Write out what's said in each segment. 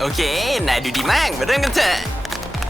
โอเคนายดูดีมากมาเริ่มกันเถอะ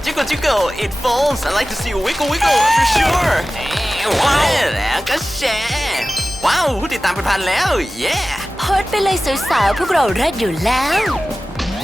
Jiggle jiggle it falls I like to see you wiggle wiggle for sure เอ้ยว้าวแล้วก็แชร์ว้าวผู้ติดตามเป็นพันแล้ว เย้โพสต์ไปเลยสาวๆพวกเราเรดอยู่แล้ว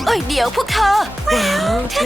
เอ้ยเดี๋ยวพวกเธอ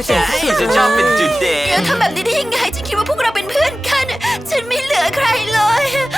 ใช่ฉันชอบเป็นจุดเด่เดี๋ยวนทำแบบนี้ได้ยังไงฉันคิดว่าพวกเราเป็นเพื่อนกัน ฉันไม่เหลือใครเลยเฮ้ยดูสิ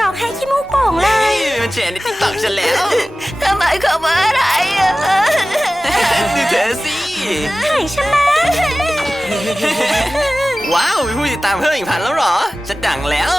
ร้องไห้ขี้มูกโป่งเลเฮ้ยยมันแชร์ในติ๊กต็อกฉันแล้ว ทำไมเขาว่าอะไรอะดูเธอสิ หายฉันแล้วว้าวมีผู้ติดตามเพิ่มอีกพันแล้วเหรอ ฉันดังแล้ว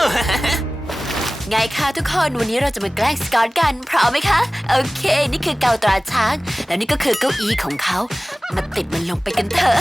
ไงคะทุกคนวันนี้เราจะมาแกล้งสกอตกันพร้อมไหมคะ โอเค นี่คือเกาตราช้าง แล้วนี่ก็คือเก้าอี้ของเขา มาติดมันลงไปกันเถอะ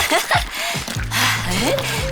เฮ้ยอ้าว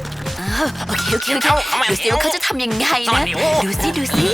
โอเคโอเคโอเคเอาดูสิว่าเขาจะทำยังไงนะ ดูสิดูสิ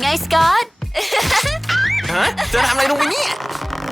ไงสกอตฮะเธอทำอะไรลงไปเนี่ย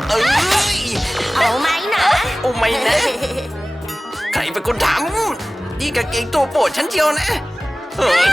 เอ้ยเอาไหมนะโอ้ไม่นะ ใครเป็นคนทำนี่กางเกงตัวโปรดฉันเชียวนะเฮ้ย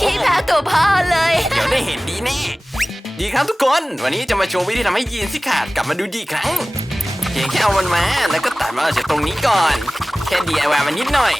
ขี้แพ้ตัวพ่อเลย เดี๋ยวได้เห็นดีแน่ ดีครับทุกคน วันนี้จะมาโชว์วิธีทำให้ยีนที่ขาดกลับมาดูดีครั้ง เพียงแค่เอามันมา แล้วก็ตัดมาออกจากตรงนี้ก่อน แค่ DIY มันนิดหน่อย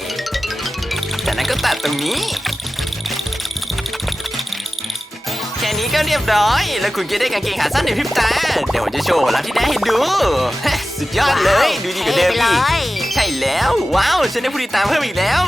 จากนั้นก็ตัดตรงนี้ แค่นี้ก็เรียบร้อย แล้วคุณก็ได้กางเกงขาสั้นในพริบตา เดี๋ยวผมจะโชว์แล้วที่ได้ให้ดู สุดยอดเลย ดูดีกว่าเดิมไปเลอีกยใช่แล้ว ว้าว ฉันได้ผู้ติดตามเพิ่มอีกแล้ว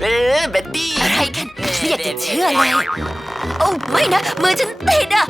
เออเบ็ตตี้อะไรกันไม่อยากจะเชื่อเลย โอ้ไม่นะมือฉันติดอะ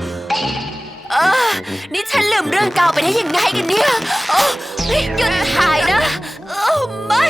เออนี่ฉันลืมเรื่องเก่าไปได้ยังไงกันเนี่ยโอ้เฮ้ยหยุดถ่ายนะโอ้ไม่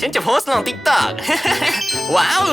ฉันจะโพสต์ลงติ๊กต็อก ว้าว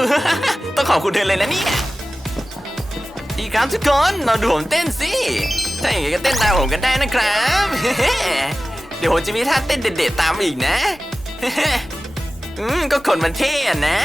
ต้องขอบคุณเธอเลยนะเนี่ยดีครับทุกคนเราดูผมเต้นสิ ถ้าอย่างนี้ก็เต้นตามผมกันได้นะครับ เดี๋ยวผมจะมีท่าเต้นเด็ดๆตามอีกนะ อืมก็คนมันเท่อะนะ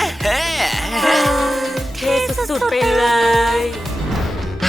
เท่สุดๆไปเลย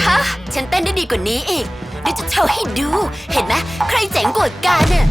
ฮะ ฉันเต้นได้ดีกว่านี้อีก เดี๋ยวจะโชว์ให้ดู เห็นไหมใครเจ๋งกว่ากันน่ะ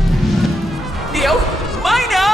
เดี๋ยว ไม่นะ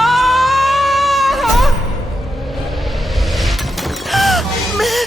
มือ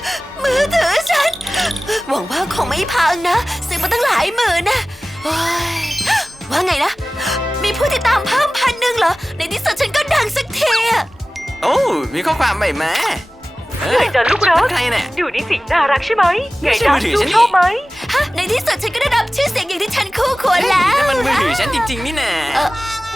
มือถือฉัน หวังว่าคงไม่พังนะ ซื้อมาตั้งหลายหมื่นนะโอ้ยว่าไงนะ มีผู้ติดตามเพิ่มพันหนึ่งเหรอ ในที่สุดฉันก็ดังสักทีอะ โอ้ มีข้อความใหม่มา เออเคยเจอลูกรักใครเนี่ยดูนี่สิน่ารักใช่ไหมไงไม่ใช่จ๊ะมือถือดูฉันนี่ชอบไหมฮะในที่สุดฉันก็ได้รับชื่อเสียงอย่างที่ฉันคู่ควรแล้วนั่นมันมือถือฉันจริงๆนี่นะเออ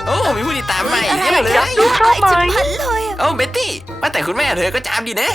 โอ้มีผู้ติดตามใหม่อะไรเยอะเลยจ๊ะลูกชอบไหมพันเลยอะโอ้เบ็ตตี้ว่าแต่คุณแม่เธอก็จามดีนะ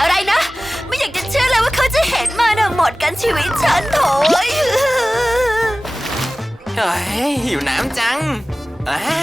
อะไรนะ ไม่อยากจะเชื่อเลยว่าเขาจะเห็นมานะหมดกันชีวิตฉันโถยเฮ้ยหิวน้ำจังอ่าอ่า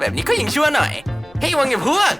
แบบนี้ก็ยังชั่วหน่อย ให้ยวังอย่าพวก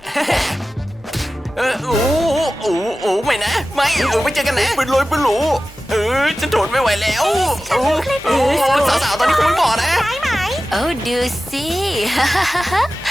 เออโอ้โหโอ้โหโอ้โหไม่นะ ไม่เออไม่เจอกันนะเป็นรอยเป็นหลูเออฉันทนไม่ไหวแล้วโอ้โหโอ้โหสาวๆตอนนี้คงไม่บอกนะ ได้ไหมโอ้ดูสิ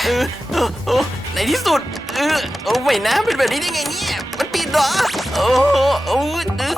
เออเออเออในที่สุดเออโอ้ไม่นะเป็นแบบนี้ได้ไงเนี่ยมันปิดเหรอโอ้โหโอ้เออ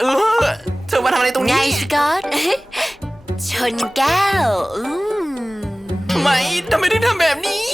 เออเธอมาทำอะไรตรงไงนี้ สกอตชนแก้วอืมทำ ไมทำไมถึงทำแบบนี้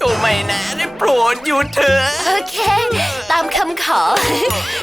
โอ้ไม่นะได้โปรดหยุดเถอะโอเค ตามคำขอ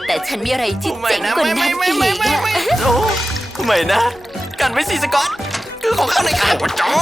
แต่ฉันมีอะไรที่โอ้ไม่เจ๋งนะกว่าไม่นั้ไม่นไม่อีไม่กไม่อะไม่โอ้ไม่นะ กันไว้สิสกอต คือของข้างในข้าวเจ้า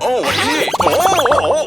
โอ้วันนี้โอ้โอ้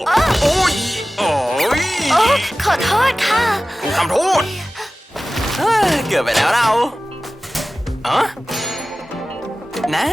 โอ้ยโอ้ยโอ้ขอโทษค่ะถูกคำโทษเฮ้ยเกือบไปแล้วเราอ๋อ น่า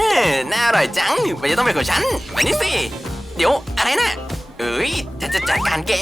น่าอร่อยจังมันจะต้องเป็นของฉันมานี่สิ เดี๋ยวอะไรนะ เอ้ยฉันจะจัดการแก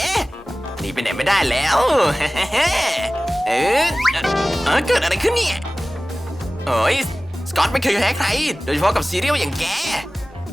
หนีไปไหนไม่ได้แล้ว เออเออเกิดอะไรขึ้นเนี่ยเอ้ยสกอตไม่เคยแพ้ใคร โดยเฉพาะกับซีเรียลอย่างแก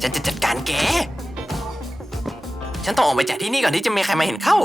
ฉันจะจัดการแก ฉันต้องออกไปจากที่นี่ก่อนที่จะมีใครมาเห็นเข้า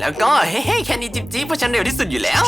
แล้วก็เฮ้ยแค่นี้จิ๊บจิ๊บเพราะฉันเร็วที่สุดอยู่แล้ว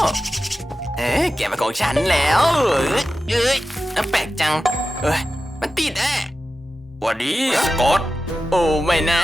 เอ๊ะแกมาของฉันแล้ว เอ้ยเอ้ย แล้วแปลกจัง เอ้ย มันติดอะหวัสดีสกอต โอ้ไม่นะ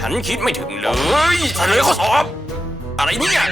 ฉันคิดไม่ถึงเลยเฉลยข้อสอบ อะไรเนี่ย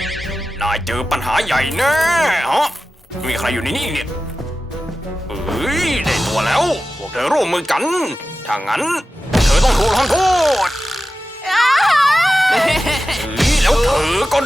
นายเจอปัญหาใหญ่แน่ฮะ มีใครอยู่ในนี่เนี่ยเอ้ย ได้ตัวแล้ว พวกเธอร่วมมือกัน ถ้างั้น เธอต้องถูกทำโทษเฮ้ยแล้วเธอก็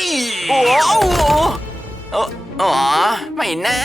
ยโอ้โหเอออ๋อ ไม่นะ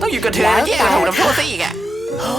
ต้องอยู่กับเธอที่เอาถูกทำโทษซะอีกอะโอ้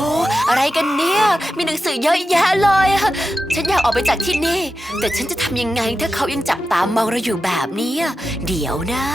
อะไรกันเนี่ย มีหนังสือเยอะแยะเลยอะฉันอยากออกไปจากที่นี่ แต่ฉันจะทำยังไงถ้าเขายังจับตามมองเราอยู่แบบนี้อะเดี๋ยวนะ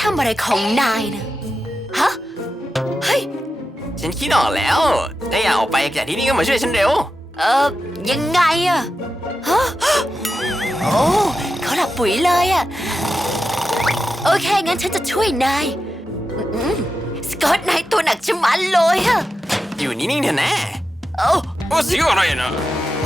ทำอะไรของนายนะฮะเฮ้ยฉันคิดออกแล้วถ้าอยากออกไปจากที่นี่ก็มาช่วยฉันเร็ว เออยังไงอะฮะโอ้เขาหลับปุ๋ยเลยอะ โอเค งั้นฉันจะช่วยนายอืมสกอตนายตัวหนักชะมัดเลยอะอยู่นิ่งๆเถอะนะ โอ้โอ้เสียงอะไรนะ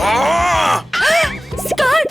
อ๋อสกอต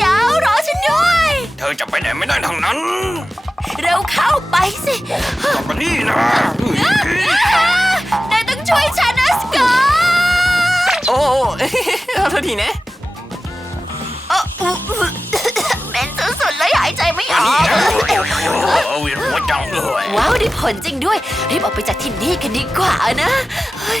ว้าวได้ผลจริงด้วย รีบออกไปจากที่นี่กันดีกว่านะเฮ้ย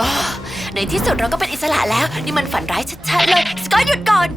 อ๋อในที่สุดเราก็เป็นอิสระแล้ว นี่มันฝันร้ายชัดๆเลยสกอตหยุดก่อน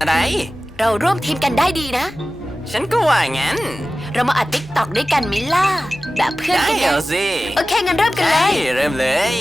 อะไร เราร่วมทีมกันได้ดีนะ ฉันก็ว่างั้น เรามาอัดติ๊กตอกด้วยกันมิล่าแบบเพื่อนได้กันไงเอาสิโอเคงั้นเริ่มกันเลได้ยเริ่มเลย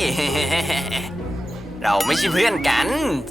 เราไม่ใช่เพื่อนกัน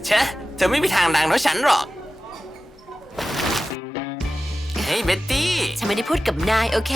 ชะเธอไม่มีทางดังเท่าฉันหรอก เฮ้ยเบ็ตตี้ ฉันไม่ได้พูดกับนาย โอเค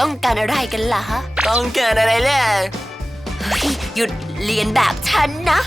ต้องการอะไรกันล่ะฮะต้องการอะไรล่ะเฮ้ยหยุดเรียนแบบฉันนะ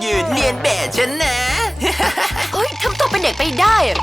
หยุดเรียนแบบฉันนะ เฮ้ยทำตัวเป็นเด็กไปได้อะ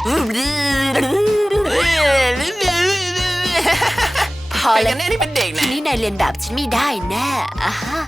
พอไปเลกัยนแน่ที่เป็นเด็กทีนะนี้นายเรียนแบบฉันไม่ได้แน่อะฮะ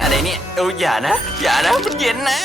อะไรเนี่ยโอ้อย่านะ อย่านะมันเย็นนะ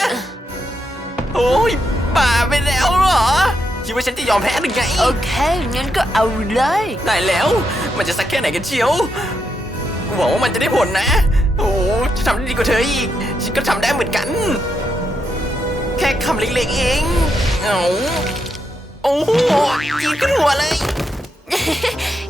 โอ้ยป่าไปแล้วเหรอ คิดว่าฉันจะยอมแพ้หรือไง โอเคงั้นก็เอาเลยได้แล้ว มันจะสักแค่ไหนกันเชียวหวังว่ามันจะได้ผลนะ โอ้จะทำได้ดีกว่าเธออีก ฉันก็ทำได้เหมือนกัน แค่คำเล็กๆเอง เอาโอ้โหจีบกันหัวเลย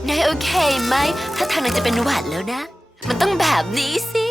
นายโอเคไหม ถ้าทางนายจะเป็นหวัดแล้วนะ มันต้องแบบนี้สิ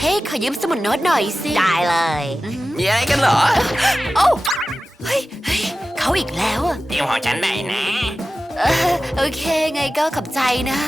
เฮ้ยขอยืมสมุดโน้ตหน่อยสิ ได้เลย มีอะไรกันเหรอ โอ้ เฮ้ยเฮ้ยเขาอีกแล้วอะเตรียมของฉันได้นะ เออโอเค ไงก็ขอบใจนะ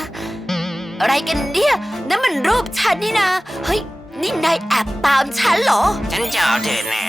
อะไรกันเนี่ยนั่นมันรูปฉันนี่นะ เฮ้ย นี่นายแอบตามฉันเหรอ ฉันชอบเธอนะ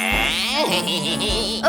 เออเอ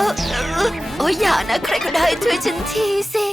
อโอ้ยอย่านะ ใครก็ได้ช่วยฉันทีสิ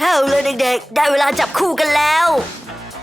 เฮ้าเลยเด็กๆ ได้เวลาจับคู่กันแล้ว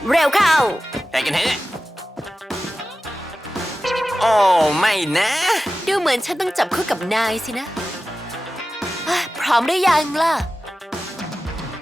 เร็วเข้า ไปกันเถอะ โอ้ไม่นะ ดูเหมือนฉันต้องจับคู่กับนายสินะเอ้ยพร้อมหรือยังล่ะ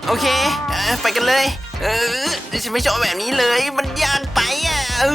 โอเคเออไปกันเลย เออฉันไม่ชอบแบบนี้เลย มันยากไปอะเอ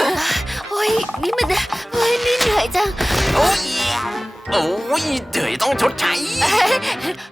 อโอ้ยนี่มันโอ้ยนี่เหนื่อยจัง โอ้ยโอ้ยเธอต้องชดใช้เอ้ย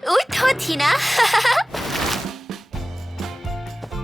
อุ้ยโทษทีนะ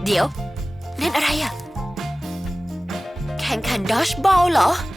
เดี๋ยวนั่นอะไรอะแข่งขันดอชบอลเหรอฉัน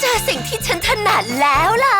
เจอสิ่งที่ฉันถนัดแล้วล่ะ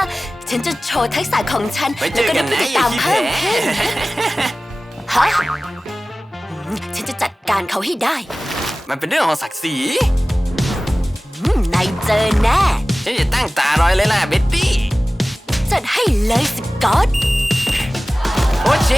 ฉันจะโชว์ทักษะของฉัน ไว้เจอกันแล้วนะได้ผู้ติดอย่าตามขี้เพิ่มแพ้ขึ้นฮะอืมฉันจะจัดการเขาให้ได้มันเป็นเรื่องของศักดิ์ศรี อืมนายเจอแน่ ฉันจะตั้งตารอยเลยล่ะเบ็ตตี้ จัดให้เลยสกอต โอ้เช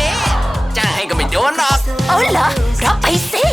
จ้างให้ก็ไม่โดนหรอก เอาเหรอรับไปสิ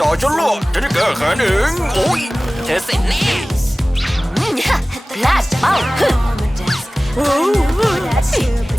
ต่อฉันหรอกฉันจะแก้แค้นเอง โอ้ย เธอเสร็จแน่พลาดเป้าฮึโอ้โห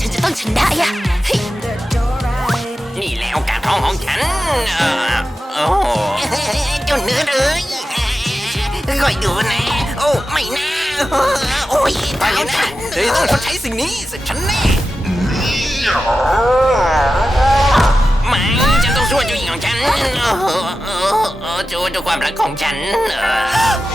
ฉันจะต้องชนะอะนี่และโอกาสทองของฉันเออโอ้เจ้าเนื้อเลยคอยดูนะ โอ้ ไม่นะโอ้ยตายนะเธอต้องชดใช้สิ่งนี้สิฉันแน่ ช่วยเจ้าหญิงของฉันช่วยด้วยความรักของฉัน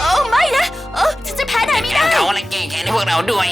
โอ้ไม่นะโอ้ฉันจะแพ้นายไม่ได้ เขาและแก้แค้นให้พวกเราด้วย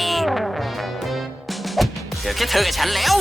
เดี๋ยวแค่เธอกับฉันแล้ว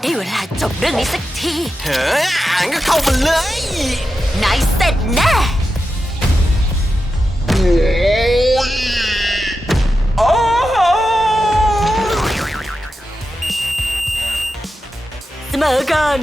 ได้เวลาจบเรื่องนี้สักที เธออ่านก็เข้ามาเลยนายเสร็จแน่เสมอกัน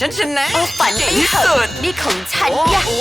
ฉันชนะโอ้ฝันไปเจ๋งที่เถอะสุดนี่ของฉันโอ้อย่าโห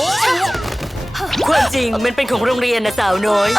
ความจริงมันเป็นของโรงเรียนนะสาวน้อย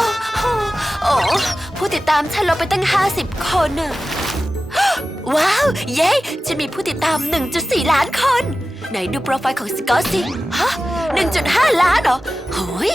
โอ้ผู้ติดตามฉันลดไปตั้ง 50 คนน่ะว้าว เย้ ฉันมีผู้ติดตาม 1.4 ล้านคน ไหนดูโปรไฟล์ของสกอตสิ ฮะ 1.5 ล้านเหรอโฮ้ย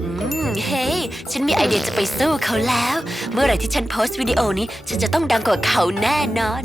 อืมเฮ้ย ฉันมีไอเดียจะไปสู้เขาแล้ว เมื่อไหร่ที่ฉันโพสต์วิดีโอนี้ ฉันจะต้องดังกว่าเขาแน่นอน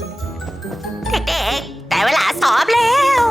เด็ก่เวลาสอบแล้ว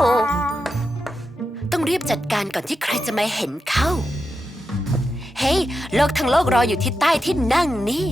ต้องรีบจัดการก่อนที่ใครจะมาเห็นเข้า เฮ้ยโลกทั้งโลกรออยู่ที่ใต้ที่นั่งนี่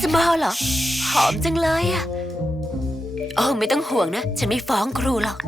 สมอลเหรอ หอมจังเลยอะโอ้ไม่ต้องห่วงนะ ฉันไม่ฟ้องครูหรอก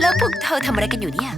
แล้วพวกเธอทำอะไรกันอยู่เนี่ย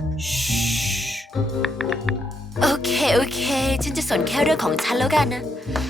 โอเค โอเค ฉันจะสนแค่เรื่องของฉันแล้วกันนะ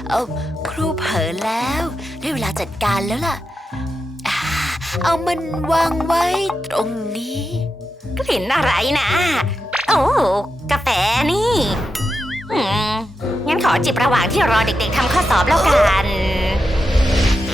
เอาครูเผลอแล้ว ได้เวลาจัดการแล้วล่ะ เอามันวางไว้ตรงนี้ กลิ่นอะไรนะ โอ้กาแฟนี่ อืม งั้นขอจิบระหว่างที่รอเด็กๆทำข้อสอบแล้วกัน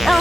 โอ้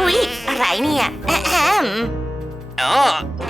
อุ๊ย อะไรเนี่ยแอะแฮมโอ้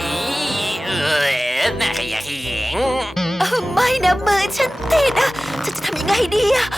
อีเออน่าขยะแขยงเออไม่นะมือฉันติดอะฉันจะทำยังไงดีอะ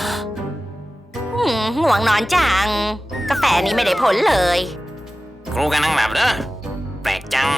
อืมง่วงนอนจัง กาแฟนี้ไม่ได้ผลเลย ครูกำลังหลับเหรอแปลกจัง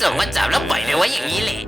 ส่งมาจับแล้วปล่อยเลยไว้อย่างนี้แหละ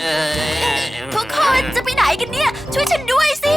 เออทุกคนจะไปไหนกันเนี่ย ช่วยฉันด้วยสิ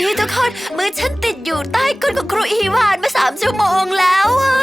ดีทุกคนมือฉันติดอยู่ใต้ก้นของครูอีวานมาสามชั่วโมงแล้วอะ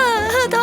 โถ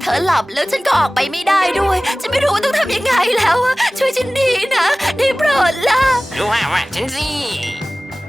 เธอหลับแล้วฉันก็ออกไปไม่ได้ด้วย ฉันไม่รู้ว่าต้องทำยังไงแล้วอะช่วยฉันดีนะได้โปรดล่ะรู้ว่าว่าฉันสิ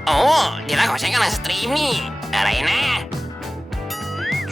โอ้เดี๋ยวร้าของฉันกำลังสตรีมนี่ อะไรนะ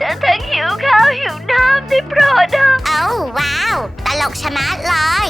ฉันทั้งหิวข้าวหิวน้ำได้โปรดอะเอ้าว้าว ตลกชะมัดเลย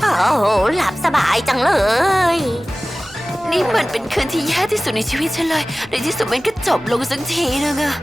โอ้โหหลับสบายจังเลย นี่มันเป็นคืนที่แย่ที่สุดในชีวิตฉันเลย ในที่สุดมันก็จบลงสักทีนึงอะ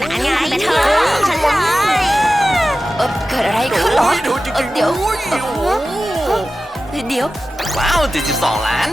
นั่นไงเธอฉันเลยเออเกิดอะไรขึ้นเหรอเออเดี๋ยวเดี๋ยว ว้าวติด12ล้าน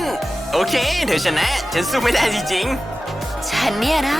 โอเค เธอชนะ ฉันสู้ไม่ได้จริงฉันเนี่ยนะ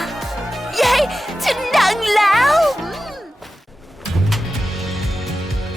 เย้ฉันดังแล้ว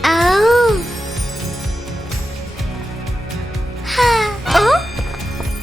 เอ้าฮ่าโอ้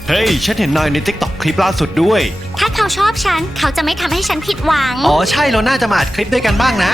เฮ้ย ฉันเห็นนายใน t ิ k t o k คลิปล่าสุดด้วย ถ้าเขาชอบฉัน เขาจะไม่ทำให้ฉันผิดหวังอ๋อ ใช่เราน่าจะมาอัดคลิปด้วยกันบ้างนะ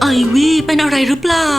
ไอวี่เป็นอะไรหรือเปล่า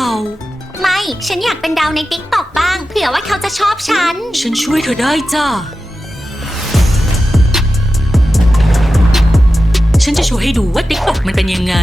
ไม่ ฉันอยากเป็นดาวในติ๊กตอกบ้าง เผื่อว่าเขาจะชอบฉัน ฉันช่วยเธอได้จ้า ฉันจะโชว์ให้ดูว่าติ๊กตอกมันเป็นยังไง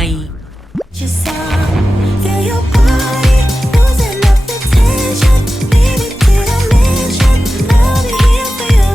Your sound, feel your body losing up the tension. Baby, did I mention I'll be here for you?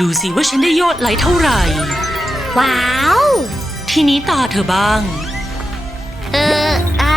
ดูสิว่าฉันได้ยอดไลค์เท่าไหร่ ว้าว ทีนี้ตาเธอบ้าง เอออ่า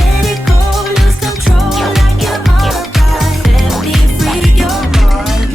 Let it go, lose control like you're alright. Let me free your mind.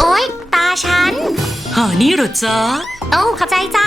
โอ๊ย ตาฉัน หานี่เหรอจ๊ะ โอ้เข้าใจจ้ะ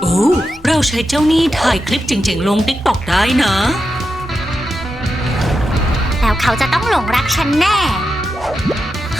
โอ้เราใช้เจ้านี่ถ่ายคลิปเจ๋งๆลงติ๊กตอกได้นะ แล้วเขาจะต้องหลงรักฉันแน่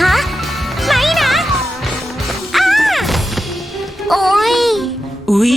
ฮะ ไม่นะอ้าโอ๊ยอุ๊ย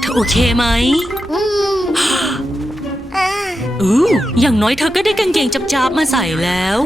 เธอโอเคไหมอืมอ่า อู้อย่างน้อยเธอก็ได้กางเกงจับๆมาใส่แล้ว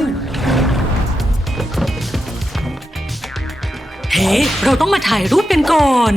เฮ้เราต้องมาถ่ายรูปกันก่อน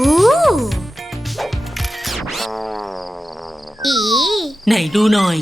อู้อีไหนดูหน่อย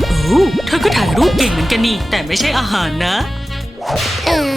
โอ้เธอก็ถ่ายรูปเก่งเหมือนกันนี่ แต่ไม่ใช่อาหารนะ เออ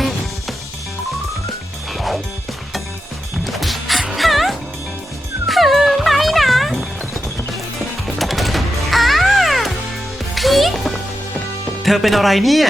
ฮะฮะไม่นะอ้าพีทเธอเป็นอะไรเนี่ย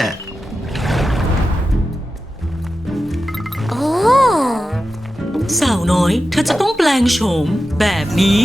น้อย เธอจะต้องแปลงโฉมแบบนี้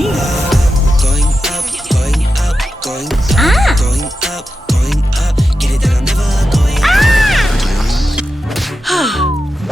อ่า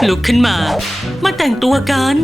ลุกขึ้นมา มาแต่งตัวกัน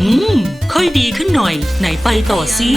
อืม ค่อยดีขึ้นหน่อย ไหนไปต่อซิ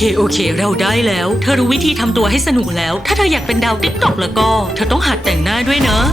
เคโอเค เราได้แล้ว เธอรู้วิธีทำตัวให้สนุกแล้ว ถ้าเธออยากเป็นดาวติ๊กตอกแล้วก็ เธอต้องหัดแต่งหน้าด้วยเนอะ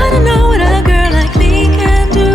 I don't know what a girl like me can do.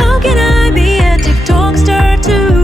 How can I be a TikTok star too?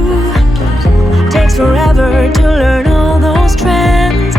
Takes forever to learn all those trends.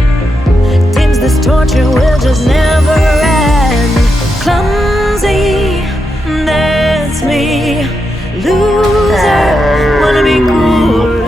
Seems this torture will just never end. Clumsy, that's me. Loser, wanna be cool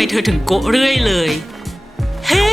ไมเธอถึงโกะเรื่อยเลย เฮ้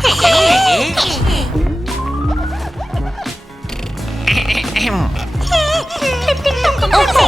โอ้โห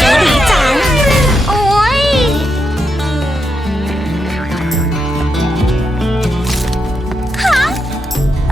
เจอดีจัง โอ๊ยฮะ เ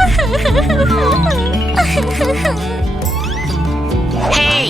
ฮ้ย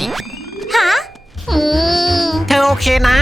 ฮะ อืม เธอโอเคนะ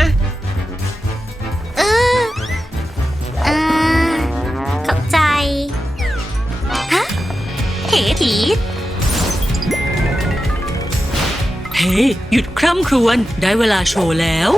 หยุดคร่ำครวญได้เวลาโชว์แล้ว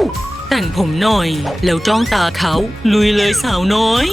แต่งผมหน่อย แล้วจ้องตาเขาลุยเลยสาวน้อย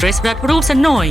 เดรสรัดรูปซะหน่อย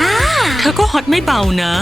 อ่าเธอก็ฮอตไม่เบานะ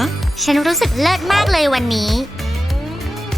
ฉันรู้สึกเลิศมากเลยวันนี้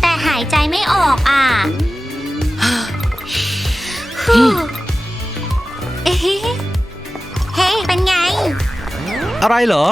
แต่หายใจไม่ออกอะฮู้เอ๊ะเฮ้ยเป็นไง อะไรเหรอ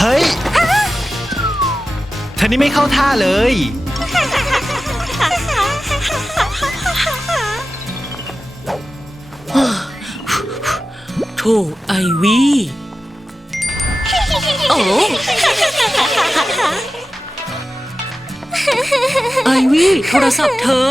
เฮ้ยเธอนี่ไม่เข้าท่าเลย ถไอวี่โอ้ไอวี่โทรศัพท์เธอ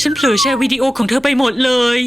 ฉันเผลอแชร์วิดีโอของเธอไปหมดเลย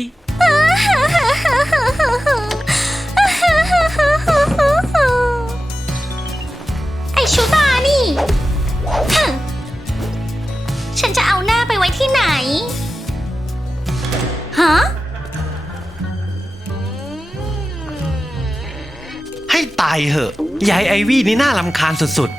ายเหอะยายไอวี่นี่น่าลำคาญสุด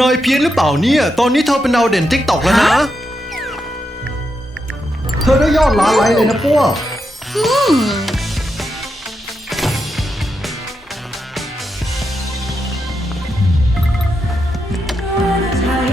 นายเพี้ยนหรือเปล่าเนี่ย ตอนนี้เธอเป็นดาวเด่นทิกตอกแล้วนะ เธอได้ยอดล้านไลค์เลยนะพวก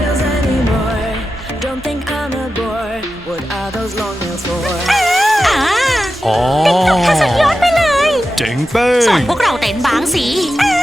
Nails anymore. Don't think I'm a bore. What are those long nails for? ๆอ๋อย้อนไปเลยเจ๋งเป้สอนงพวกเราเต้นบ้างสิโอ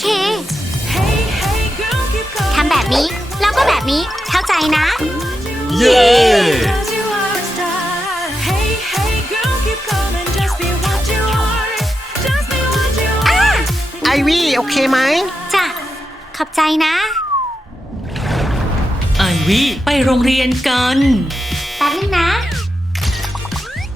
เคโอเค Hey, hey, girl, keep going. ทำแบบนี้ แล้วก็แบบนี้ เข้าใจนะ เย้ Cause you are a star. Hey, hey, girl, keep coming. Just be what you are. Just be what you are. ไอวี่โอเคไหม จ้ะ ขอบใจนะ ไอวี่ไปโรงเรียนกัน แป๊บนึงนะ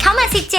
เข้ามาสิเจ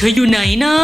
เธออยู่ไหนนะ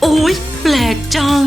โอ้ยแปลกจัง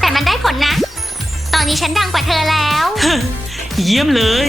แต่มันได้ผลนะ ตอนนี้ฉันดังกว่าเธอแล้ว เยี่ยมเลย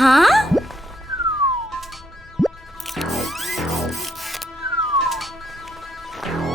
ฮะ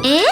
เอ๊ะ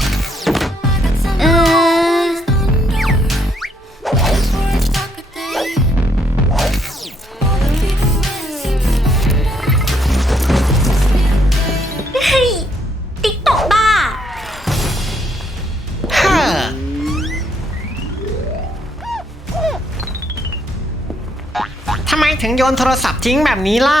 ยนโทรศัพท์ทิ้งแบบนี้ล่ะ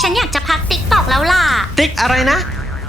ฉันอยากจะพักติ๊กตอกแล้วล่ะ ติ๊กอะไรนะ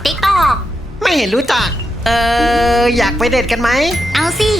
ติ๊กตอก ไม่เห็นรู้จัก เอออยากไปเดทกันไหม เอาสิ